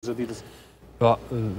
Zedilës. Pra,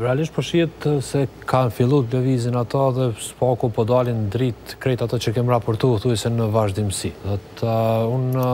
realisht po shihet se kanë filluar të lëvizin ata dhe spaku po dalin në dritë krejt ato që kemë raportuar thuajse në vazhdimësi. Domethënë unë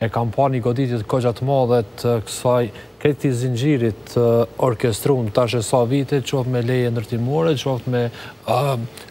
e kam pa një goditje kogja të madhe të kësaj krejt këtij zinxhirit të orkestruar tash e sa vite, qoftë me leje ndërtimore, qoftë me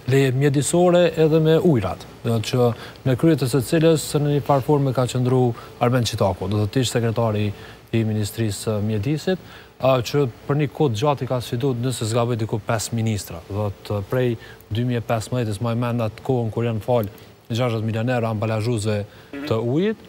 leje mjedisore edhe me ujrat. Domethënë që në krye të së cilës në një farë forme ka qëndruar Arben Çitaku, domethënë ish-sekretari i Ministrisë së Mjedisit, që për një kohë të gjatë i ka sfidu, nëse s'gaboj diku pesë ministra. Domethënë prej 2015-s, mani mend atë kohën kur janë falë 60 milionë euro ambalazhuesve të ujit,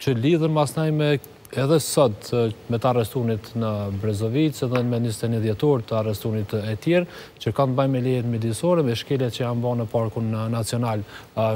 që lidhen masnej me edhe sot me të arrestunit në Brezovicë edhe me 21 dhjetor të arrestunit e tjerë, që kanë të bajnë me lejet mjedisore, me shkeljet që janë bërë në Parkun Nacional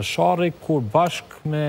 Sharri, kur bashkë me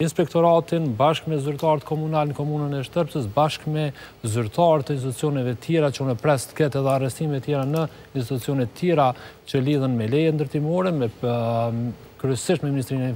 Inspektoratin, bashkë me zyrtarët komunalë në komunën e Shtërpcës, bashkë me zyrtarët e institucioneve tjera që unë pres të ketë edhe arrestime tjera në institucionet tjera që lidhen me lejet ndërtimore, me kryesisht me Ministrinë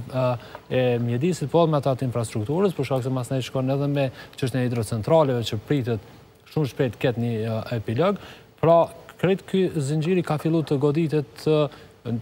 e Mjedisit, po edhe me atë të infrastrukturës, për shkak se masnej shkon edhe me çështjen e hidrocentraleve që pritet shumë shpejt të ketë një epilog. Pra, krejt ky zinxhir ka filluar të goditet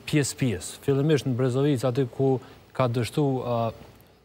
pjesë-pjesë. Fillimisht në Brezovicë aty ku ka dështu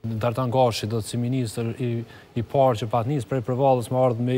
Dardan Gashi, domethënë si minister i parë që pat nisë prej Prevallës me ardhë me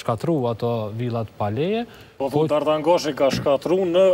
shkatru ato vilat pa leje. Po, po, Dardan Gashi ka shkatru në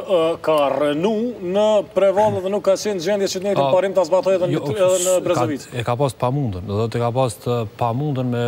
ka rënu në Prevallë dhe nuk ka qenë në gjendje që të njëjtin parim ta zbatojë edhe jo, në Brezovicë. E ka pas të pamundun, domethënë e ka pas të pamundun me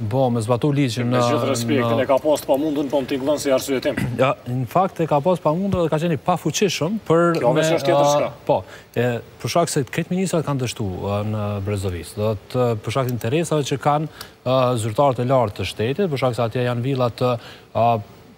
bo me zbatu ligjin. Me gjithë respektin e ka pas të pamundun, po më tingëllon si arsyetim. Në fakt e ka pas të pamundun dhe ka qenë i pafuqishëm për... Kjo mo është tjetër çka. Po, E për shkak se krejt ministrat kanë dështu në Brezovicë, domethënë për shkak të interesave që kanë zyrtarët e lartë të shtetit, për shkak se atje janë vila të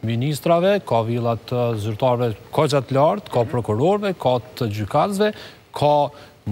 ministrave, ka vila të zyrtarëve kogja të lartë, ka të prokurorëve, ka të gjykatësve, ka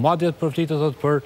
madje përflitet për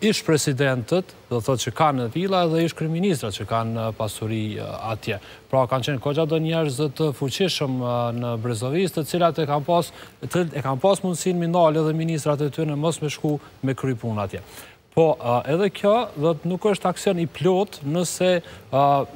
ish-presidentët, do të thotë që kanë vila edhe ish-kryeministrat që kanë pasuri atje. Pra kanë qenë kogja do njerëz të fuqishëm në Brezovicë, të cilat e kanë pas, e kanë pas mundësinë m'i ndalë edhe ministrat e tyre mos me shku me kry punë atje. Po edhe kjo domethënë nuk është aksion i plotë nëse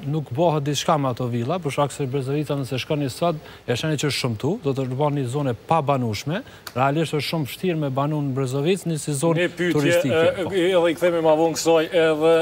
nuk bëhet diçka me ato vila, për shkak se Brezovica nëse shkoni sot, e shihni që është shëmtu, domethënë është bërë një zonë e pabanueshme, Realisht është shumë vështirë me banu në Brezovicë, një si zonë turistike. Një pytje, edhe i kthehemi ma vonë kësaj, edhe,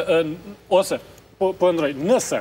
ose, po, po e ndroj, nëse,